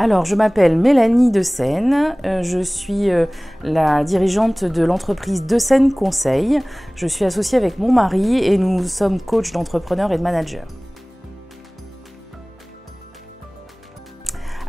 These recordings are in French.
Alors, je m'appelle Mélanie De Seine, euh, je suis euh, la dirigeante de l'entreprise De Seine Conseil. Je suis associée avec mon mari et nous sommes coachs d'entrepreneurs et de managers.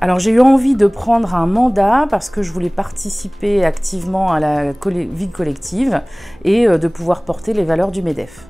Alors j'ai eu envie de prendre un mandat parce que je voulais participer activement à la vie collective et euh, de pouvoir porter les valeurs du MEDEF.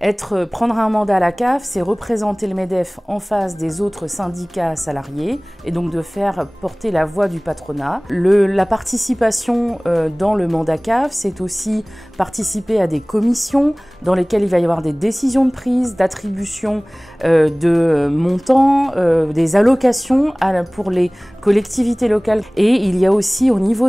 Être, prendre un mandat à la CAF, c'est représenter le MEDEF en face des autres syndicats salariés et donc de faire porter la voix du patronat. la participation euh, dans le mandat CAF, c'est aussi participer à des commissions dans lesquelles il va y avoir des décisions de prise, d'attribution euh, de montants, euh, des allocations pour les collectivités locales. Et il y a aussi au niveau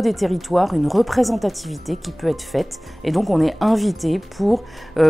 des territoires une représentativité qui peut être faite. Et donc on est invité pour,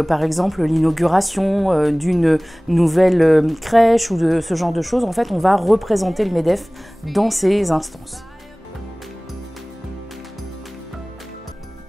par exemple, l'innovation euh, d'une nouvelle euh, crèche ou de ce genre de choses, en fait, on va représenter le MEDEF dans ces instances.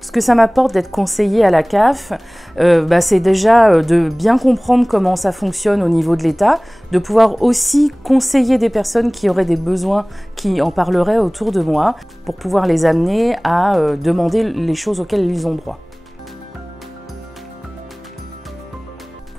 Ce que ça m'apporte d'être conseiller à la CAF, euh, bah, c'est déjà de bien comprendre comment ça fonctionne au niveau de l'État, de pouvoir aussi conseiller des personnes qui auraient des besoins, qui en parleraient autour de moi, pour pouvoir les amener à demander les choses auxquelles ils ont droit.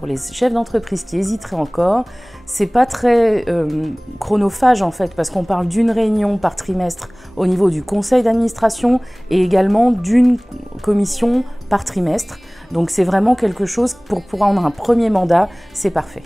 Pour les chefs d'entreprise qui hésiteraient encore, c'est pas très euh, chronophage en fait, parce qu'on parle d'une réunion par trimestre au niveau du conseil d'administration et également d'une commission par trimestre. Donc c'est vraiment quelque chose pour prendre un premier mandat, c'est parfait.